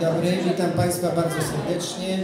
dobry, witam Państwa bardzo serdecznie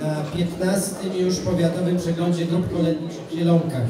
na 15. już powiatowym przeglądzie grup kolędniczych w Zielonkach.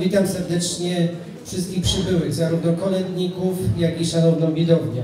Witam serdecznie wszystkich przybyłych, zarówno kolędników, jak i szanowną widownię.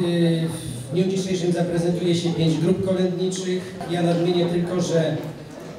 W dniu dzisiejszym zaprezentuje się pięć grup kolędniczych. Ja nadmienię tylko, że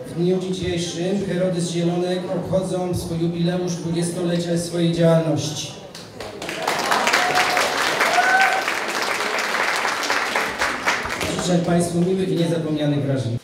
w dniu dzisiejszym Herodys Zielonek obchodzą swój jubileusz 20-lecia swojej działalności. Życzę Państwu miłych i niezapomnianych wrażeń.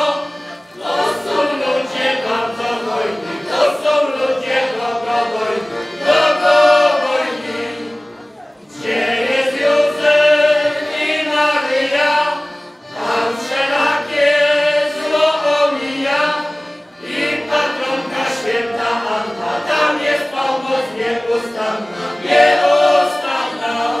Tam jest pomoc nieustanna, nieustanna.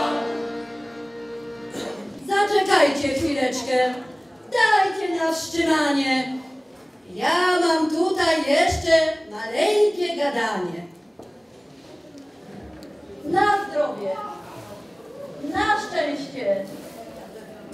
Zaczekajcie chwileczkę, dajcie na wstrzymanie. Ja mam tutaj jeszcze maleńkie gadanie. Na zdrowie, na szczęście,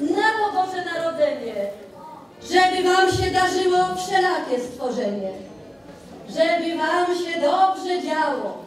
na Boże Narodzenie, żeby wam się darzyło wszelakie stworzenie, żeby wam się dobrze działo.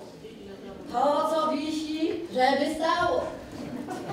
To, co wisi, żeby stało,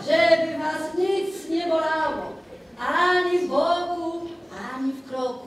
żeby was nic nie bolało, ani w boku, ani w kroku.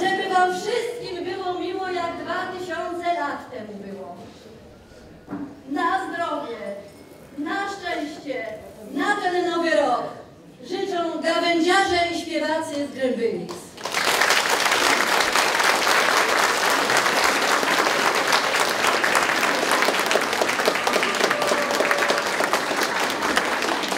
Żeby wam wszystkim było miło, jak dwa tysiące lat temu było. Na zdrowie, na szczęście, na ten nowy rok życzą gawędziarze i śpiewacy z Grębyni.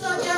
Custodian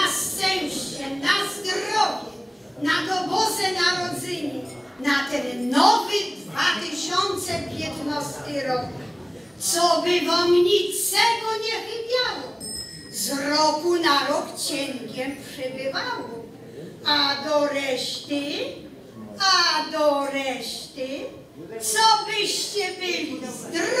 co byście byli? Zdrowi,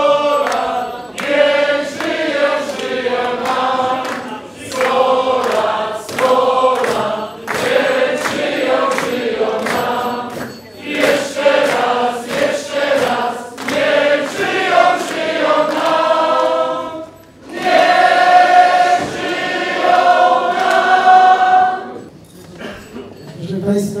Państwa,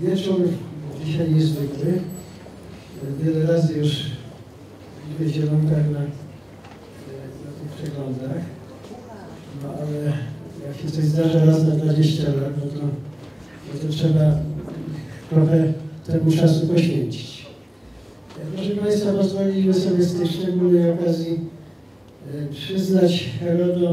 wieczór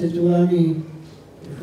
tytułami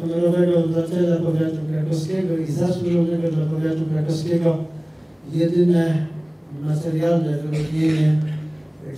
honorowego obywatela powiatu krakowskiego i zasłużonego dla powiatu krakowskiego jedyne materialne wyróżnienie,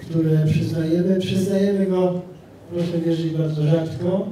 które przyznajemy. Przyznajemy go, proszę wierzyć, bardzo rzadko.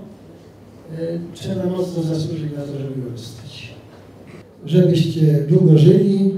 E, Trzeba mocno zasłużyć na to, żeby go dostać. Żebyście długo żyli,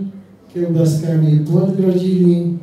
kiełbaskami błąd grodzili,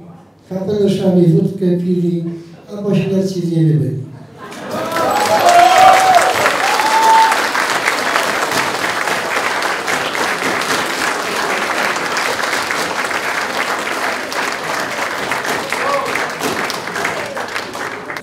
kapeluszami wódkę pili, a po śmierci z niej byli.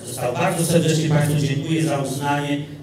Został bardzo serdecznie Państwu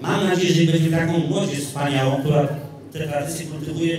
Mam nadzieję, że będzie taką młodzież wspaniałą, która te tradycje kultywuje.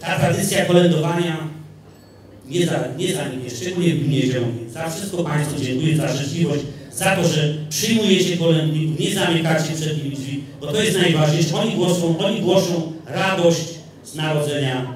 Ta tradycja kolędowania nie, za, nie zaniknie, szczególnie w gminie. Za wszystko Państwu dziękuję, za życzliwość, za to, że przyjmujecie kolędników, nie zamykacie przed nimi drzwi, bo to jest najważniejsze. Oni głoszą, oni głoszą radość z narodzenia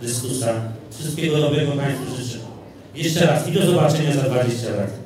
Chrystusa. Wszystkiego dobrego Państwu życzę. Jeszcze raz i do zobaczenia za 20 lat.